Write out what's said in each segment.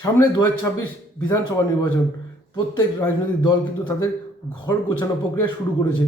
সামনে দু হাজার ছাব্বিশ বিধানসভা নির্বাচন, প্রত্যেক রাজনৈতিক দল কিন্তু তাদের ঘর গোছানো প্রক্রিয়া শুরু করেছে।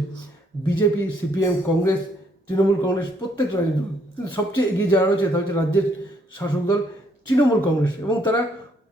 বিজেপি, সিপিএম, কংগ্রেস, তৃণমূল কংগ্রেস, প্রত্যেক রাজনৈতিক দল। সবচেয়ে এগিয়ে যাওয়া রয়েছে তা হচ্ছে রাজ্যের শাসক দল তৃণমূল কংগ্রেস এবং তারা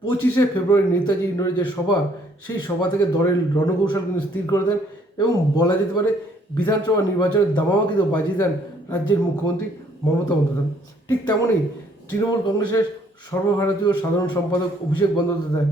পঁচিশে ফেব্রুয়ারি নেতাজি ইন্ডোরের যে সভা, সেই সভা থেকে দলের রণকৌশল কিন্তু স্থির করে দেন এবং বলা যেতে পারে বিধানসভা নির্বাচনের দামামা কিন্তু বাজিয়ে দেন রাজ্যের মুখ্যমন্ত্রী মমতা বন্দ্যোপাধ্যায়। ঠিক তেমনই তৃণমূল কংগ্রেসের সর্বভারতীয় সাধারণ সম্পাদক অভিষেক বন্দ্যোপাধ্যায়,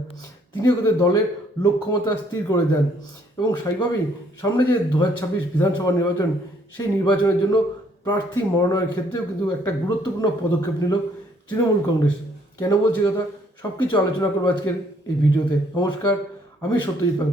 তিনিও কিন্তু দলের লক্ষ্যমাত্রা স্থির করে দেন এবং স্বাভাবিকভাবেই সামনে যে দু হাজার ছাব্বিশ বিধানসভা নির্বাচন, সেই নির্বাচনের জন্য প্রার্থী মনোনয়নের ক্ষেত্রেও কিন্তু একটা গুরুত্বপূর্ণ পদক্ষেপ নিল তৃণমূল কংগ্রেস। কেন বলছি কথা? সব কিছু আলোচনা করব আজকের এই ভিডিওতে। নমস্কার, আমি সত্যজিৎ পাল।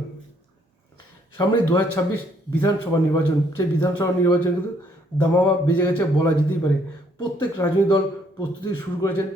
সামনে দু হাজার ছাব্বিশ বিধানসভা নির্বাচন, সেই বিধানসভা নির্বাচন কিন্তু দামামা বেজে গেছে বলা যেতেই পারে। প্রত্যেক রাজনৈতিক দল প্রস্তুতি শুরু করেছেন।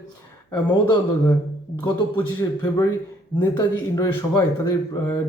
মমতা বন্দ্যোপাধ্যায়, গত পঁচিশে ফেব্রুয়ারি নেতাজি ইন্ডোরের সভায় তাদের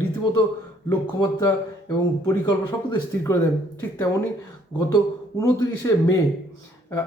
রীতিমতো লক্ষ্যমাত্রা এবং পরিকল্পনা সব কিছু স্থির করে দেন। ঠিক তেমনই গত উনত্রিশে মে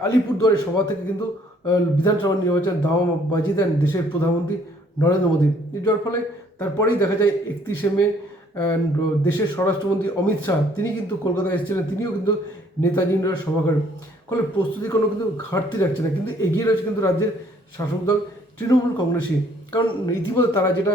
আলিপুরদুয়ারের সভা থেকে কিন্তু বিধানসভা নির্বাচন দামামা বাজিয়ে দেন দেশের প্রধানমন্ত্রী নরেন্দ্র মোদী। যার ফলে তারপরেই দেখা যায়, একত্রিশে মে দেশের স্বরাষ্ট্রমন্ত্রী অমিত শাহ, তিনি কিন্তু কলকাতায় এসেছিলেন, তিনিও কিন্তু নেতাজি ইন্দিরার সভা করেন ফলে প্রস্তুতি কোনো কিন্তু ঘাটতি রাখছে না। কিন্তু এগিয়ে রয়েছে কিন্তু রাজ্যের শাসক দল তৃণমূল কংগ্রেসই। কারণ ইতিমধ্যে তারা যেটা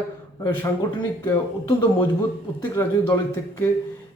সাংগঠনিক অত্যন্ত মজবুত প্রত্যেক রাজনৈতিক দলের থেকে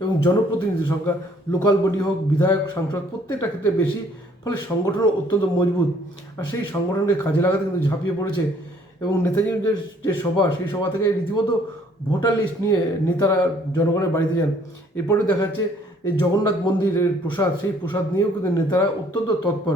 এবং জনপ্রতিনিধি সংখ্যা, লোকাল বডি হোক, বিধায়ক, সাংসদ, প্রত্যেকটা ক্ষেত্রে বেশি, ফলে সংগঠনও অত্যন্ত মজবুত। আর সেই সংগঠনকে কাজে লাগাতে কিন্তু ঝাঁপিয়ে পড়েছে। এবং নেতাজির যে যে সভা, সেই সভা থেকে রীতিমতো ভোটার লিস্ট নিয়ে নেতারা জনগণের বাড়িতে যান। এরপরে দেখা যাচ্ছে এই জগন্নাথ মন্দিরের প্রসাদ, সেই প্রসাদ নিয়েও কিন্তু নেতারা অত্যন্ত তৎপর।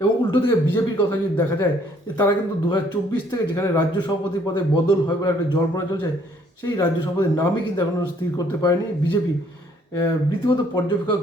এবং উল্টো দিকে বিজেপির কথা যদি দেখা যায়, যে তারা কিন্তু দু হাজার চব্বিশ থেকে যেখানে রাজ্য সভাপতি পদে বদল হয় বলে একটা জল্পনা চলছে, সেই রাজ্য সভাপতির নামই কিন্তু এখনও স্থির করতে পারেনি বিজেপি। রীতিমতো পর্যবেক্ষক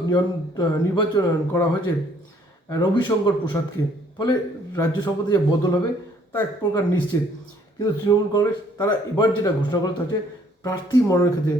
নির্বাচন করা হয়েছে রবিশঙ্কর প্রসাদকে। ফলে রাজ্য সভাপতি যে বদল হবে, তা এক প্রকার নিশ্চিত। কিন্তু তৃণমূল কংগ্রেস, তারা এবার যেটা ঘোষণা করে তা হচ্ছে প্রার্থী মনোনয়নের ক্ষেত্রে।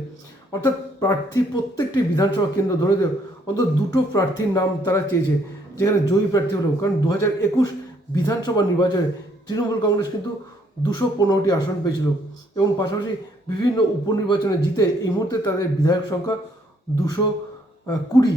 অর্থাৎ প্রার্থী প্রত্যেকটি বিধানসভা কেন্দ্র ধরে অন্তত দুটো প্রার্থীর নাম তারা চেয়েছে। যেখানে জয়ী প্রার্থী হলেও, কারণ দু হাজার একুশ বিধানসভা নির্বাচনে তৃণমূল কংগ্রেস কিন্তু দুশো পনেরোটি আসন পেয়েছিল এবং পাশাপাশি বিভিন্ন উপনির্বাচনে জিতে এই মুহূর্তে তাদের বিধায়ক সংখ্যা দুশো কুড়ি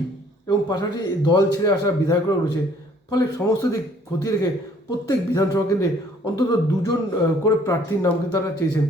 এবং পাশাপাশি দল ছেড়ে আসা বিধায়করাও রয়েছে। ফলে সমস্ত দিক খতিয়ে রেখে প্রত্যেক বিধানসভা কেন্দ্রে অন্তত দুজন করে প্রার্থীর নাম কিন্তু তারা চেয়েছেন।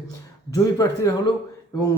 জয়ী প্রার্থীরা হলেও এবং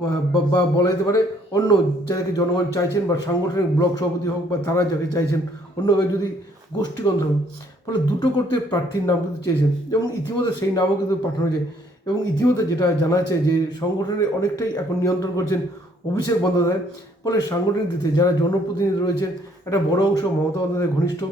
বা- বলা যেতে পারে অন্য যাদেরকে জনগণ চাইছেন বা সাংগঠনিক ব্লক সভাপতি হোক বা তারা যাকে চাইছেন, অন্য যদি গোষ্ঠীগন্ধ হোক ফলে দুটো করতে প্রার্থীর নাম কিন্তু চেয়েছেন। এবং ইতিমধ্যে সেই নামও কিন্তু পাঠানো হয়েছে। এবং ইতিমধ্যে যেটা জানা যাচ্ছে যে সংগঠনে অনেকটাই এখন নিয়ন্ত্রণ করছেন অভিষেক বন্দ্যোপাধ্যায়। ফলে সাংগঠনিক দিতে যারা জনপ্রতিনিধি রয়েছেন, একটা বড় অংশ মমতা বন্দ্যোপাধ্যায় ঘনিষ্ঠ।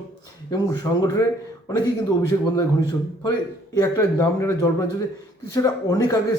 এবং সংগঠনের অনেকেই কিন্তু অভিষেক বন্দ্যোপাধ্যায় ঘনিষ্ঠ। ফলে এই একটা নাম যেটা জল্পনা চলছে কিন্তু সেটা অনেক আগে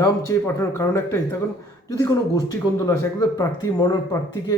নাম চেয়ে পাঠানোর কারণ একটাই। তখন যদি কোনো গোষ্ঠী কোন্দল আসে, একদম প্রার্থী, মনোনয়ন প্রার্থীকে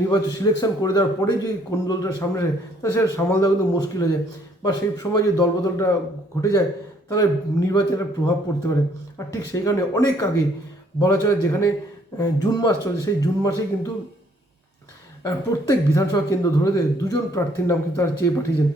নির্বাচন সিলেকশন করে দেওয়ার পরে যদি কোন্দলটা সামনে আসে, তাহলে সেটা সামাল দেওয়া কিন্তু মুশকিল হয়ে যায়। বা সেই সময় যদি দলবদলটা ঘটে যায়, তাহলে নির্বাচনের প্রভাব পড়তে পারে। আর ঠিক সেই কারণে অনেক আগেই বলা চলে যেখানে জুন মাস চলছে, সেই জুন মাসেই কিন্তু প্রত্যেক বিধানসভা কেন্দ্র ধরে ধরে দুজন প্রার্থীর নাম কিন্তু তারা চেয়ে পাঠিয়েছেন।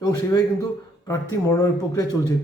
এবং সেইভাবে কিন্তু প্রার্থী মনোনয়ন প্রক্রিয়া চলছে।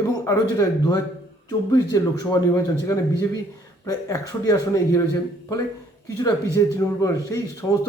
এবং আরও যেটা দু হাজার চব্বিশ যে লোকসভা নির্বাচন, সেখানে বিজেপি প্রায় একশোটি আসনে এগিয়ে রয়েছে ফলে কিছুটা পিছিয়ে তৃণমূল কংগ্রেস, সেই সমস্ত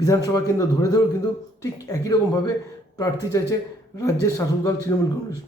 বিধানসভা কেন্দ্র ধরে ধরেও কিন্তু ঠিক একই রকমভাবে প্রার্থী চাইছে রাজ্যের শাসক দল তৃণমূল কংগ্রেস।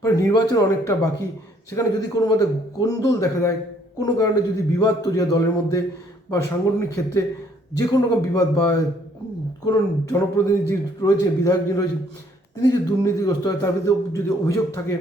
ফলে নির্বাচন অনেকটা বাকি। সেখানে যদি কোনো মতে কোন্দল দেখা যায়, কোনো কারণে যদি বিবাদ তৈরি হয় দলের মধ্যে বা সাংগঠনিক ক্ষেত্রে যে কোনো রকম বিবাদ বা কোনো জনপ্রতিনিধি রয়েছে, বিধায়ক যিনি রয়েছেন, তিনি যদি দুর্নীতিগ্রস্ত হয়, তার বিরুদ্ধে যদি অভিযোগ থাকে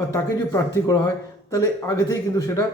বা তাকে যদি প্রার্থী করা হয়, তাহলে আগে থেকেই কিন্তু সেটা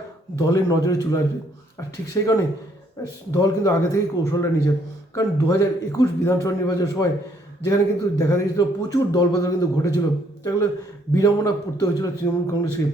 দলের নজরে চলে আসবে। আর ঠিক সেই কারণে দল কিন্তু আগে থেকেই কৌশলটা নিয়েছে। কারণ দু হাজার একুশ বিধানসভা নির্বাচনের সময় যেখানে কিন্তু দেখা গিয়েছিল প্রচুর দলবদল কিন্তু ঘটেছিল। যেগুলো বিড়ম্বনা পড়তে হয়েছিল তৃণমূল কংগ্রেসকে।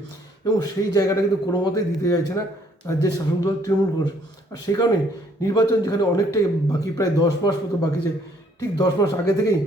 এবং সেই জায়গাটা কিন্তু কোনো মতেই দিতে চাইছে না রাজ্যের শাসক দল তৃণমূল কংগ্রেস। আর সেই কারণে নির্বাচন যেখানে অনেকটাই বাকি, প্রায় দশ মাস মতো বাকি আছে, ঠিক দশ মাস আগে থেকেই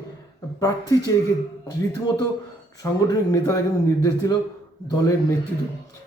প্রার্থী চেয়ে রীতিমতো সাংগঠনিক নেতারা কিন্তু নির্দেশ দিল। দলের নেতৃত্ব।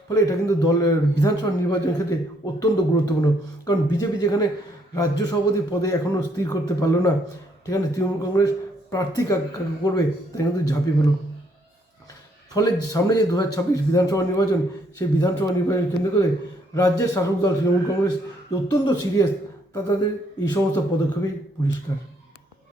ফলে এটা কিন্তু দলের বিধানসভা নির্বাচনের ক্ষেত্রে অত্যন্ত গুরুত্বপূর্ণ। কারণ বিজেপি যেখানে রাজ্য সভাপতি পদে এখনও স্থির করতে পারল না, সেখানে তৃণমূল কংগ্রেস প্রার্থী কাকে করবে তা কিন্তু ঝাঁপিয়ে পেল ফলে সামনে যে দু হাজার ছাব্বিশ বিধানসভা নির্বাচন, সেই বিধানসভা নির্বাচন কেন্দ্র করে রাজ্যের শাসক দল তৃণমূল কংগ্রেস অত্যন্ত সিরিয়াস, তা তাদের এই সমস্ত পদক্ষেপেই পরিষ্কার।